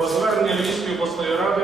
про звернення Львівської обласної ради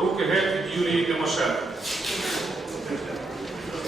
руки геть Юлії Тимошенко.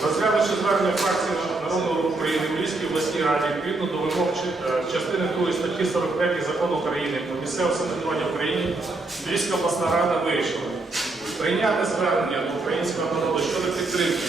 Розглянувши звернення фракції Народного руху України в Львівській обласній раді відповідно до вимог е, частини 2 статті 43 закону України про місцеве самоврядування в Україні, Львівська обласна рада вирішила прийняти звернення до українського народу щодо підтримки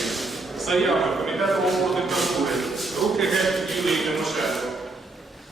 заяви Комітету оборони культури руки геть Юлії Тимошенко.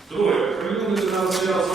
Друге, прилюднити на заяву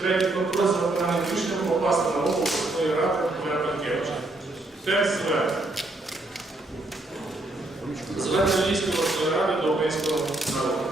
інформації, контроль за виконанням рішення покласти на голову обласної ради Олега Панкевича. Текст звернення. Звернення Львівської обласної ради до українського народу.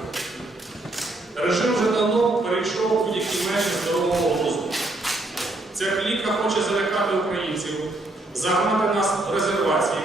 Режим вже давно перейшов будь-які межі здорового глузду. Ця кліка хоче залякати українців, загнати нас в резервації,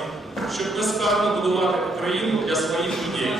щоб безкарно будувати Україну для своїх людей.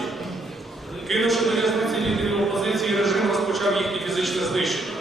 Кинувши до в'язниці лідерів опозиції, режим розпочав їхнє фізичне знищення.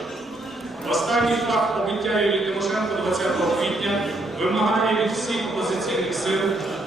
Останній факт побиття Юлії Тимошенко 20 квітня вимагає від всіх опозиційних сил,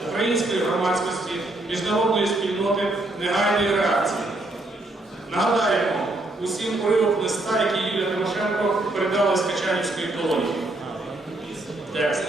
української громадськості, міжнародної спільноти негайної реакції. Нагадаємо усім уривок листа, який Юлія Тимошенко передала з Качанівської колонії. Текст.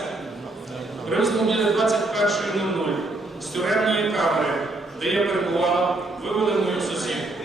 Приблизно 21.00 з тюремної камери, де я перебувала, вивели мою сусідку.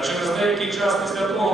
А через деякий час після того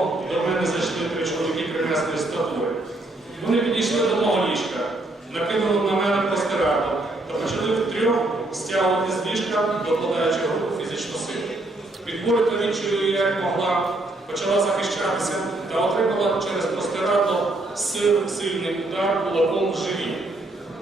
Від болю та відчаю я як могла, почала захищатися та отримала через простирадло сил, сильний удар кулаком в живі.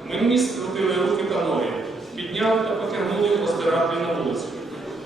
Мені скрутили руки та ноги, підняли та потягнули простирадлі на вулицю.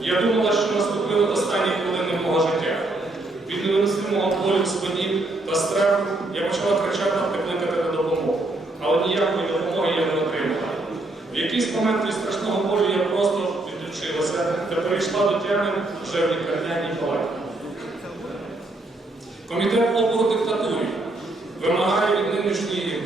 Я думала, що наступили останні хвилини мого життя. Від невиносимого болю в спині та страху я почала кричати та кликати на допомогу. Але ніякої допомоги я не отримала. В якийсь момент від страшного болю я просто перейшла до вже в лікарняній палаті. Комітет опору диктатурі вимагає від нинішньої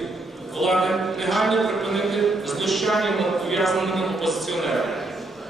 влади негайно припинити знущання над ув'язненими опозиціонерами.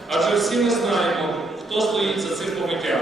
Адже всі ми знаємо, хто стоїть за цим побиттям,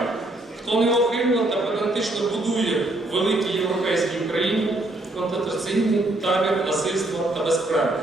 хто неохильно та педантично будує великій європейській Україні концентраційний табір насильства та безправ'я.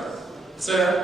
Це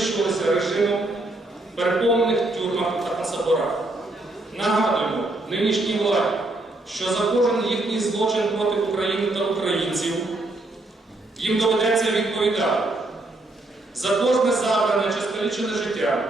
знищувалися режимом, переповнених в тюрмах та концтаборах. Нагадуємо нинішній владі, що за кожен їхній злочин проти України та українців їм доведеться відповідати. За кожне забране чи скалічене життя,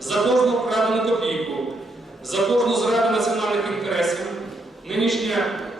за кожну вкрадену копійку, за кожну зраду національних інтересів, нинішня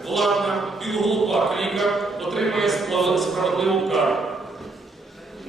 владна білоголупа кліка отримає справ- справедливу кару.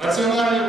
Національні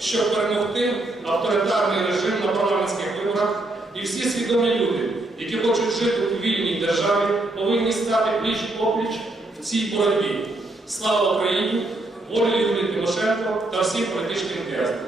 щоб перемогти авторитарний режим на парламентських виборах, і всі свідомі люди, які хочуть жити у вільній державі, повинні стати пліч опліч в цій боротьбі. Слава Україні! Волі Юлії Тимошенко та всім політичним в'язням!